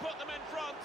put them in front.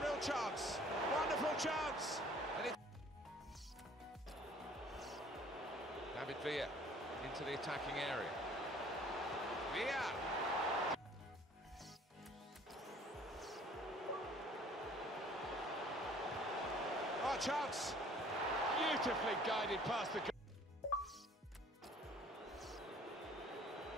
Real chance, wonderful chance. And it... David Villa into the attacking area. Villa. Oh, chance. Beautifully guided past the...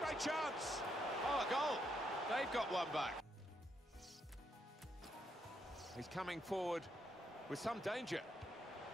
Great chance. Oh, a goal. They've got one back. He's coming forward with some danger.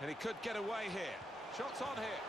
And he could get away here. Shots on here.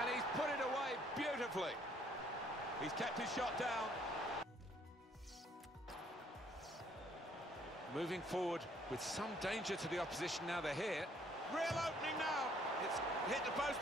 And he's put it away beautifully. He's kept his shot down. Moving forward with some danger to the opposition now they're here. Real opening now. It's hit the post.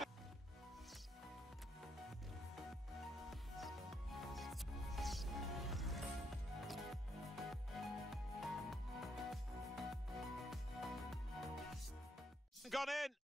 Gone in.